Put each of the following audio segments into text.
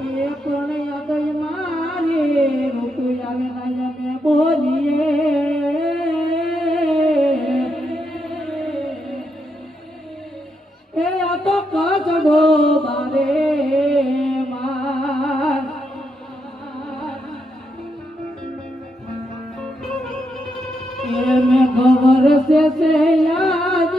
એ પણ હૃદય મારે રૂપ આવે નયને બોલીએ.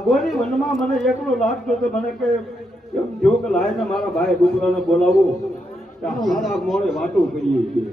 અગોની વનમાં મને એકલો લાગતો તો મને કે એમ જો કે લાઈને મારા ભાઈ ડુંગરાને બોલાવો. સારા મોડે વાતો કરીએ છીએ.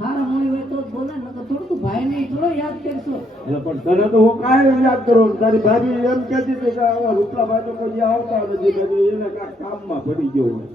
હારા મોડી હોય તો બોલે ને તો થોડું ભાઈ ને થોડો યાદ કરશો. એટલે પણ તને તો હું કાંઈ યાદ કરો તારી ભાભી એમ કહેતી હતી કે આવા રૂપલાભાઈ તો કોઈ આવતા નથી મેં એને કાંઈક કામમાં પડી ગયો હોય.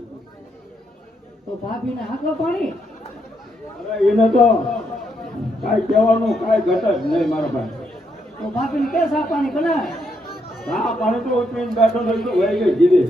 તો ભાભીને હાકલો પાણી અરે એને તો કાંઈ કહેવાનું કાંઈ ઘટ જ નહીં મારા ભાઈ. તો ભાભીને કે સાપાની કને હા પાણી તો ઉઠીને બેઠો થઈ તો વહી ગયો જીરે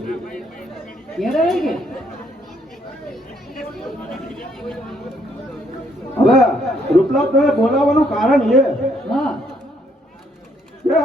ઘેરે આવી ગઈ? હવે રૂપલાલ તને બોલાવવાનું કારણ એ. હા. કે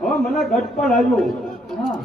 હવે મને ગટ પણ આવ્યું. હા.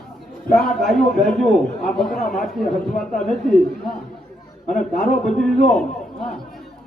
કે આ ગાયો ભેજો આ બકરા માછી હસવાતા નથી. અને તારો બજરી જો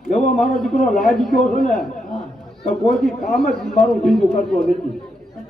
એવો મારો દીકરો લાજ ગયો છે ને. હા. તો કોઈ કામ જ મારું બિંદુ કરતો નથી.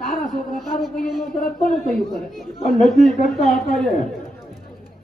તારા છોકરા તારું કહ્યું ન તરત કોનું કયું કરે? પણ નથી કરતા અત્યારે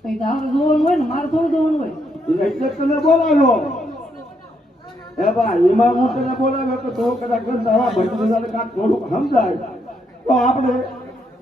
કઈ તારે જોવાનું હોય ને મારે થોડું જોવાનું હોય. એટલે એટલે તને બોલાવ્યો. એ ભાઈ એમાં હું તને બોલાવ્યો તો થોડું કદાચ તારા બધાને કાંક થોડુંક સમજાય. તો આપણે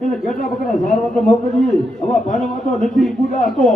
એને કેટલા બકરા સારવાર તો મોકલીએ. હવે ભાડવા તો નથી બુડા હતો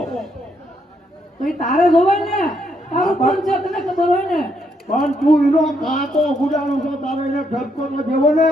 તો એ તારે જોવાય ને? તારું પણ છે તને ખબર હોય ને? પણ તું એનો કાતો ગુડાનો છો તારે એને ઠપકો તો દેવો ને.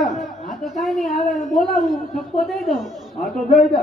આ તો કાંઈ નહીં આવે બોલાવું ઠપકો દઈ દઉં. આ તો દઈ દે.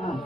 હા.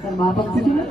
તાર બાપા પૂછ્યું ને?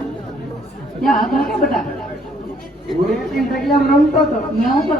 ક્યાં હતા? કે બેટા એટીન જગ્યામાં રમતો હતો. મેં હતો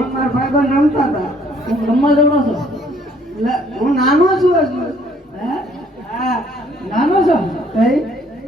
ને મારા ભાઈબંધ રમતા હતા. હું રમવા જવડો છું એટલે હું નાનો છું હજુ. હે? નાનો છો? કઈ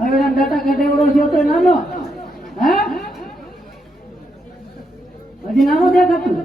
હવે એના બેટા કેટેવડો છો તો નાનો? હે? હજી નાનો દેખાતું?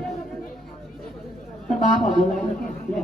તો બાપા બોલાવે કે.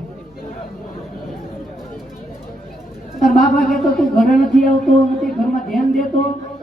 તાર બાપા કહેતો તું ઘરે નથી આવતો નથી ઘરમાં ધ્યાન દેતો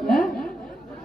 હે?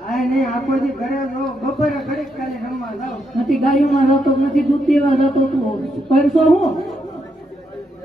આય નહીં આખો દી ઘરે રહો. બપોરે ઘડીક ખાલી રમવા જાવ નથી ગાયોમાં જતો નથી દૂધ દેવા જતો તું કરશો હું?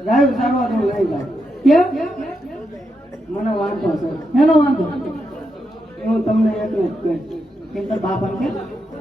ડ્રાઈવ સારવા તો લઈ જાવ કેમ? મને વાંધો છે. એનો વાંધો? હું તમને એટલું જ કહીશ. કેમ તાર બાપાને કે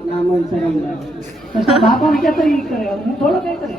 ના મન શરમ લાગે. તો તાર બાપાને કહેતો ઈ કરે? હું થોડો કઈ કરે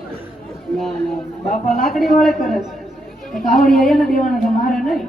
ના ના. બાપા લાકડી વાળે કરે છે. એ કાવડિયા એને દેવાના છે મારે નહીં.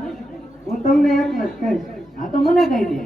હું તમને એટલે જ કહીશ. આ તો મને કહી દે.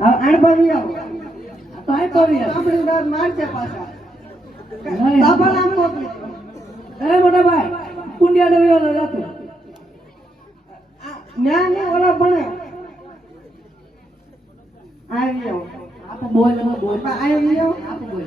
આ આવો. આ તો આય પડી આપણી દાદ મારશે પાછા. નહીં. બાપા મોકલી એ મોટા ભાઈ કુંડિયા દેવી જતું. ન્યા ને ઓલા ભણે. આવી. આવો આપ બોલ બોલ. આવી. આવો આપ બોલ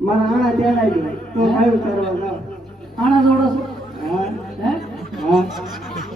મારા આણા તેડાઈ દે. તો આવ્યું કરવા જાવ. આણા જોડો છો હે? હા.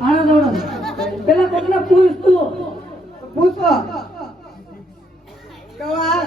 આણા જોડો પેલા કોકને પૂછ તું. પૂછો. કવા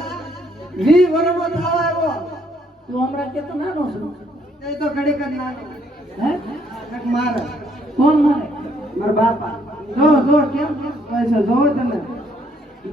વી વરનો થાવ આવ્યો. તું હમણાં કે તો નાનો છું. એ તો ઘડીક જ નાનો. હે? મારે. કોણ મારે? મારા બાપા. જો જો કેમ? પૈસા જો તમે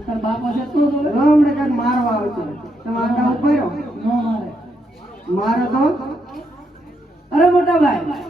તાર બાપા છે તું જો હમણાં કાંઈક મારવા આવશે. તમે આટા ઉપર રહો. નો મારે. મારે તો મોટા ભાઈ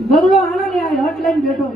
ગગલો આણા ને આ હટ લઈને બેઠો.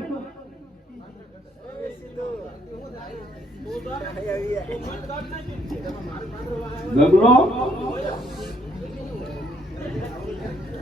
ગગલો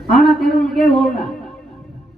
આણા તેનું કે હોવના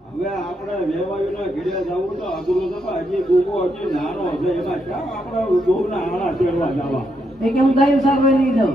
હવે આપણે વેવાયુના ઘેરે જવું તો અઘરું છે હજી ગોગો હજી નાનો છે એમાં ક્યાં આપણે ગોના આણા શેરવા જવા? એ કે હું ગાયું સારવે નહીં દઉં.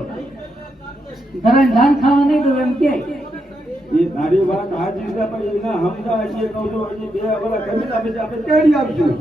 ઘરે ધાન ખાવા નહીં તો એમ કે. તારી વાત હાજી છે પણ એના હમદા હજી કહું છું હજી બે ઓલા આપે છે આપણે કેડી આપશું.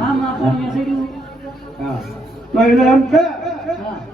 આમ આપણને સડ્યું હા. તો એને એમ કે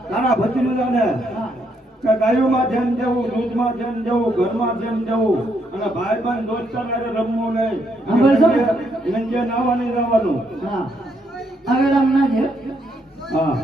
તારા ભત્રીજાને કે ગાયોમાં જેમ જવું દૂધમાં જેમ જવું ઘરમાં ધ્યાન જવું અને ભાઈ બંધ દોસ્તર હારે રમવું નહીં. નંજે- જવાનું. હા. છે હા.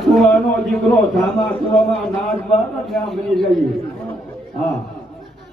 કુવાનો દીકરો ધામા કુવામાં નાચ બાર ત્યાં બની જઈએ હા.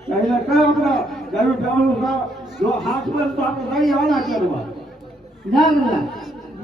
એટલે કઈ આપણે ગયું પેવાનું જો હાથ પર તો આપણે કઈ આના કરવા. જાગલા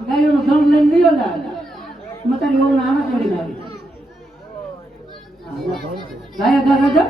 ગાયોનો ધન લઈને ગયો જા મતારી વહુ આના કરી આવી ગાયા ગા ગા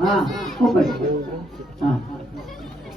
હા ઉપર હા.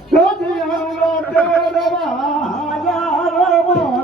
કદી આંગળો તેરવા હાજાર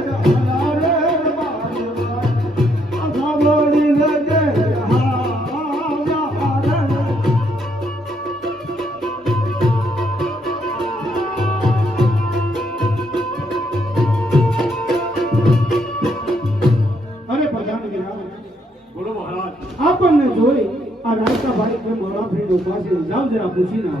આ ભાઈ કે મારા ફ્રેન્ડ ઉપાસી જાવ જરા પૂછી ના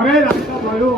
અરે રાજા ભાઈઓ,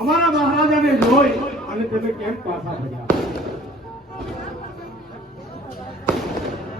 અમારા મહારાજાને જોઈ અને તમે કેમ પાછા ફર્યા?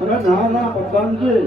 અરે ના ના પ્રધાનજી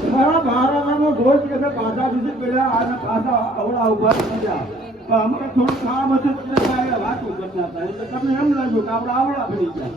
તમારા મહારાજાનો રોજ કે તમે પાછા બીજી પેલા આને પાછા અવળા ઊભા થયા અમારે થોડું કામ હતું એટલે કાંઈ વાતું કરતા હતા એટલે તમને એમ લાગ્યું કે આપણે આવડા પડી ગયા.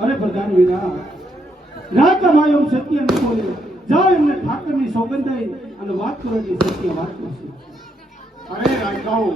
અરે પ્રધાન રાયકા ભાઈ એમ સત્ય ન બોલે જાઓ એમને ઠાકરની સોગંદાઈ અને વાત કરો કે સત્ય વાત કરશે અરે રાજાઓ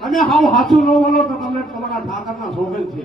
તમે હાવ હાથું ન બોલો તો તમને તમારા ઠાકરના સોગન છે.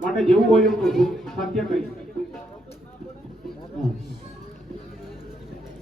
માટે જેવું હોય એવું તો સત્ય કહી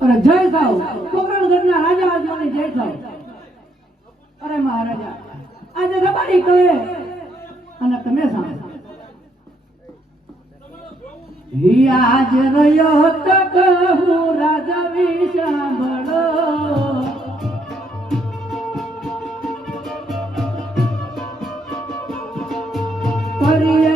અરે જય સાવ કોકરણગઢના રાજા આજવાની જય સાવ. અરે મહારાજા આજે રબારી કહે અને તમે સાંભળો. આજ રહ્યો તક હું રાજા વી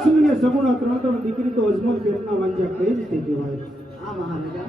લક્ષ્મી ને સગુણા ત્રણ ત્રણ દીકરી તો અજમલ પેટના વાંજા કઈ રીતે કહેવાય? આ મહારાજા.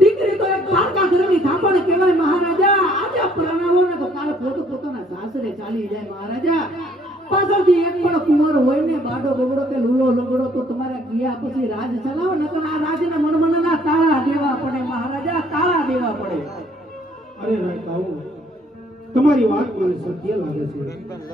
દીકરી તો એક પારકા ઘરની થાપણ કહેવાય મહારાજા. આજે પ્રણાવો ને તો કાલે પોતે પોતાના સાસરે ચાલી જાય મહારાજા. પાછળથી એક પણ કુંવર હોય ને બાડો બગડો કે લૂલો લગડો તો તમારે ગયા પછી રાજ ચલાવો ન તો આ રાજને મનમનના તાળા દેવા પડે મહારાજા તાળા દેવા પડે. અરે રાયકાઓ તમારી વાત મને સત્ય લાગે છે.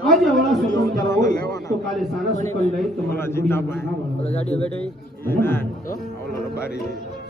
આજે વાળા સુકમ કરવા હોય તો કાલે સારા સુકમ લઈ તમારા જીતા ભાઈ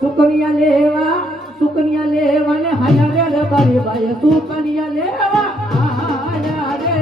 સુકન્યા લેવા સુકન્યા લેવા ને હાયા રે બારી ભાઈ સુકન્યા લેવા હાયા રે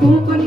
સુકન્યા